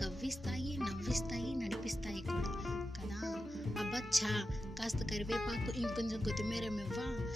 కవ్విస్తాయి నవ్విస్తాయి నడిపిస్తాయి కూడా. కదా? అబ్బచ్చా కాస్త కరివేపాకు ఇంకొంచెం కొత్తిమీర ఇవ్వా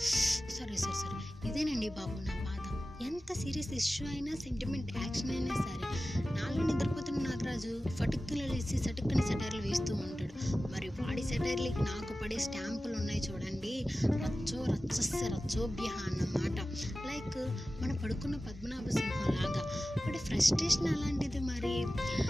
సరే సరే సరే. ఇదేనండి బాబు నా బాధ. ఎంత సీరియస్ ఇష్యూ అయినా సెంటిమెంట్ యాక్షన్ అయినా సరే నాలో నిద్రపోతున్న నాగరాజు ఫటుక్కులు వేసి సటుక్కుని సెటైర్లు వేస్తూ ఉంటాడు. మరి వాడి సెటైర్లకి నాకు పడే స్టాంపులు ఉన్నాయి చూడండి. రచ్చో రచ్చస్య రచ్చోభ్య అన్నమాట. లైక్ మన పడుకున్న పద్మనాభ సింహం లాగా వాడి ఫ్రస్ట్రేషన్ అలాంటిది మరి?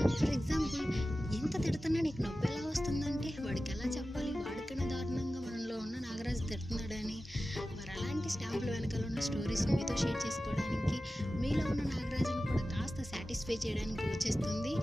ఫర్ ఎగ్జాంపుల్ ఎంత తిడుతున్నా నీకు నొప్పి ఎలా వస్తుందంటే వాడికి ఎలా చెప్పాలి? వాడికన్నా దారుణంగా మనలో ఉన్న నాగరాజు తిడుతున్నాడని. మరి అలాంటి స్టాంపుల వెనకాల ఉన్న స్టోరీస్ మీతో షేర్ చేసుకోవడానికి మీలో ఉన్న నాగరాజుని కూడా కాస్త సాటిస్ఫై చేయడానికి వచ్చేస్తుంది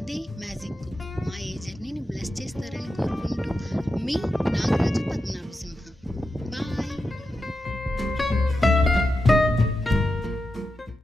అదే మ్యాజిక్. మా ఏ జర్నీని బ్లెస్ చేస్తారని కోరుకుంటూ మీ నాగరాజు పద్మనాభ సింహం.